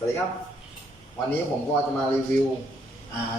สวัสดีครับ วันนี้ผมก็จะมารีวิว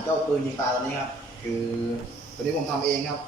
เจ้าปืนยิงปลาตัวนี้ครับ คือตัวนี้ผมทำเองครับ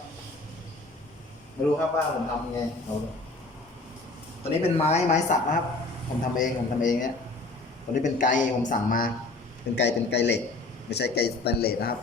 ไม่รู้ครับว่าผมทำยังไงเอาตัวนี้เป็นไม้ไม้สักนะครับ ผมทำเองผมทำเองเนี่ยตัวนี้เป็นไกผมสั่งมา เป็นไกเป็นไกเหล็ก ไม่ใช่ไกสแตนเลสนะครับ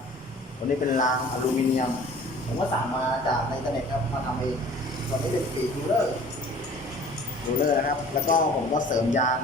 ตัวนี้เป็นรางอลูมิเนียม ผมก็สั่งมาจากในอินเทอร์เน็ตครับมาทำเองตัวนี้เป็นปีกรูเลอร์รูเลอร์นะครับ แล้วก็ผมก็เสริมยาง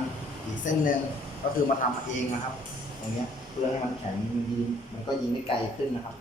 อีกเส้นหนึ่ง ก็คือมาทำเองนะครับ ตรงเนี้ยเพื่อให้มันแข็งยิงมันก็ยิงได้ไกลขึ้นนะครับ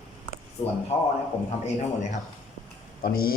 ส่วนท่อเนี่ยผมทำเองทั้งหมดเลยครับ ตอนนี้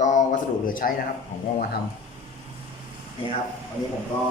ก็วัสดุเหลือใช้นะครับ ผมก็มาทำนี่ครับตอนนี้ผมก็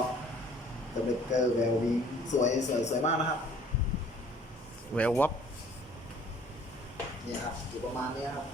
เดบเกอร์เวลวิงสวยสวยสวยมากนะครับแวววับเนี่ยครับอยู่ประมาณนี้ครับ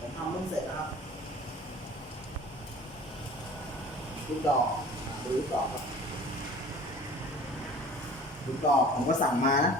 ผมทำเพิ่งเสร็จนะครับลูกดอกอ่าดูลูกดอกครับ ลูกดอกผมก็สั่งมานะ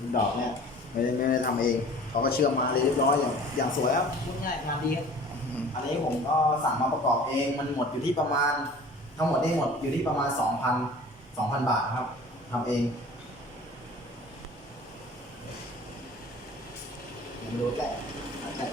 ลูกดอกเนี่ยไม่ได้ไม่ได้ทำเองเขาก็เชื่อมมาเลยเรียบร้อยอย่างอย่างสวยครับพูดง่ายงานดีครับอันนี้ผมก็สั่งมาประกอบเองมันหมดอยู่ที่ประมาณ ทั้งหมดนี่หมดอยู่ที่ประมาณ 2,000 2,000 บาทครับทำเองเดี๋ยวมาดูแกะแกะ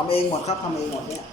ทำเองหมดครับทำเองหมดเนี่ย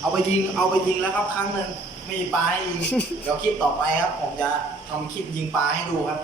เอาไปยิงเอาไปยิงแล้วครับ ครั้งหนึ่งไม่มีปลาให้ยิง เดี๋ยวคลิปต่อไปครับ ผมจะทำคลิปยิงปลาให้ดูครับ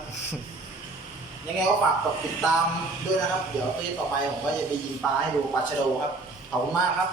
ยังไงก็ฝากกดติดตามด้วยนะครับ เดี๋ยวคลิปต่อไปผมก็จะไปยิงปลาให้ดูปลาชะโดครับขอบคุณมากครับ